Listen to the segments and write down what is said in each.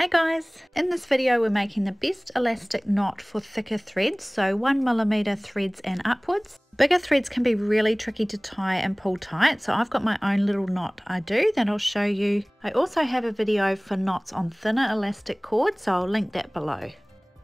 Hey guys! In this video we're making the best elastic knot for thicker threads, so 1mm threads and upwards. Bigger threads can be really tricky to tie and pull tight, so I've got my own little knot I do that I'll show you. I also have a video for knots on thinner elastic cord, so I'll link that below.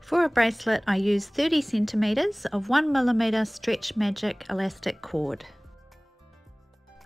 For a bracelet I use 30 centimeters of 1mm Stretch Magic elastic cord.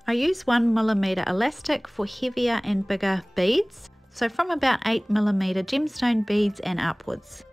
I use 1mm elastic for heavier and bigger beads so from about 8mm gemstone beads and upwards.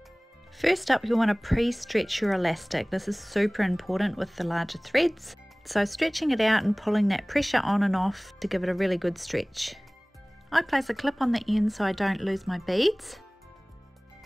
First up you want to pre-stretch your elastic. This is super important with the larger threads. So stretching it out and pulling that pressure on and off to give it a really good stretch. I place a clip on the end so I don't lose my beads.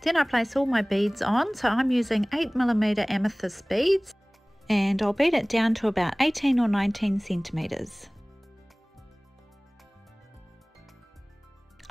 Then I place all my beads on, so I'm using 8mm amethyst beads and I'll bead it down to about 18 or 19 centimetres.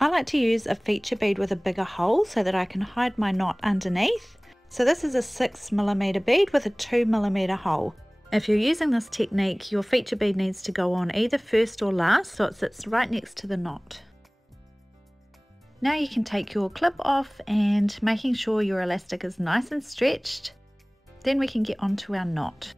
I like to use a feature bead with a bigger hole so that I can hide my knot underneath. So this is a 6mm bead with a 2mm hole. If you're using this technique, your feature bead needs to go on either first or last so it sits right next to the knot. Now you can take your clip off and making sure your elastic is nice and stretched, then we can get onto our knot.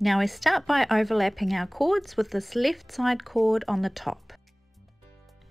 Now we start by overlapping our cords with this left side cord on the top.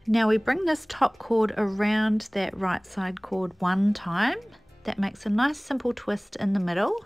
Now we bring this top cord around that right side cord one time. That makes a nice simple twist in the middle.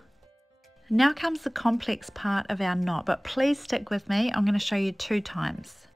Now comes the complex part of our knot, but please stick with me. I'm going to show you two times.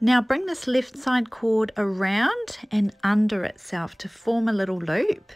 Now bring this left side cord around and under itself to form a little loop.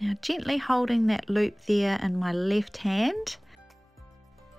Now gently holding that loop there in my left hand.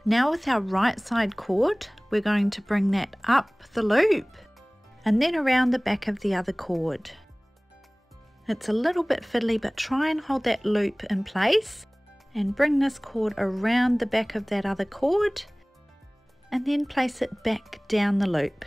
Now with our right side cord, we're going to bring that up the loop and then around the back of the other cord. It's a little bit fiddly but try and hold that loop in place and bring this cord around the back of that other cord and then place it back down the loop.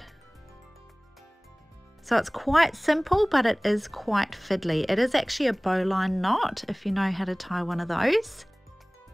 So it's quite simple but it is quite fiddly. It is actually a bowline knot if you know how to tie one of those.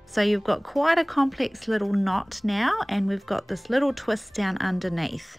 So you've got quite a complex little knot now and we've got this little twist down underneath.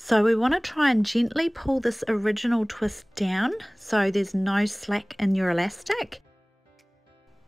So we want to try and gently pull this original twist down so there's no slack in your elastic.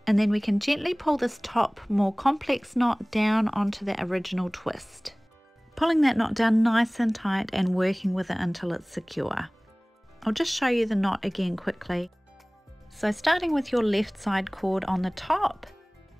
And then we can gently pull this top more complex knot down onto that original twist. Pulling that knot down nice and tight and working with it until it's secure. I'll just show you the knot again quickly. So starting with your left side cord on the top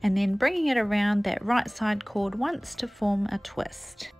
and then bringing it around that right side cord once to form a twist.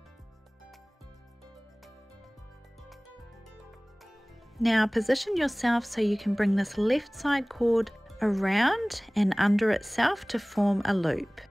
Now position yourself so you can bring this left side cord around and under itself to form a loop.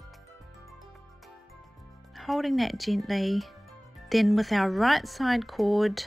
Holding that gently, then with our right side cord,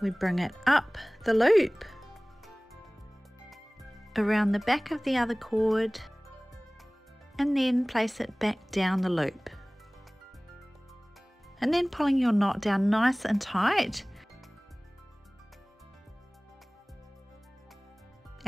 we bring it up the loop, around the back of the other cord, and then place it back down the loop. And then pulling your knot down nice and tight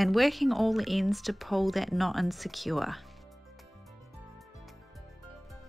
and working all the ends to pull that knot in secure.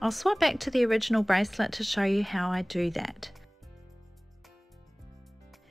I'll swap back to the original bracelet to show you how I do that.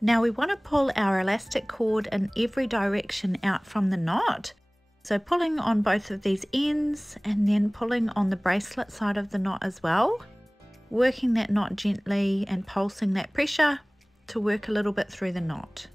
Now we want to pull our elastic cord in every direction out from the knot. So pulling on both of these ends and then pulling on the bracelet side of the knot as well. Working that knot gently and pulsing that pressure to work a little bit through the knot.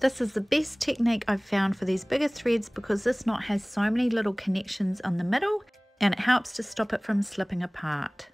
This is the best technique I've found for these bigger threads because this knot has so many little connections on the middle and it helps to stop it from slipping apart.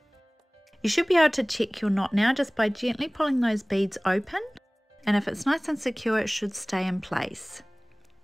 You should be able to check your knot now just by gently pulling those beads open and if it's nice and secure it should stay in place.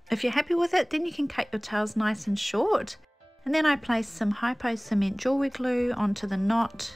If you're happy with it then you can cut your tails nice and short and then I place some hypo cement jewelry glue onto the knot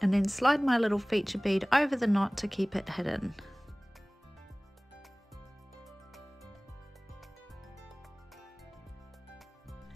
and then slide my little feature bead over the knot to keep it hidden.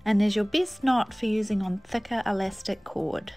And there's your best knot for using on thicker elastic cord.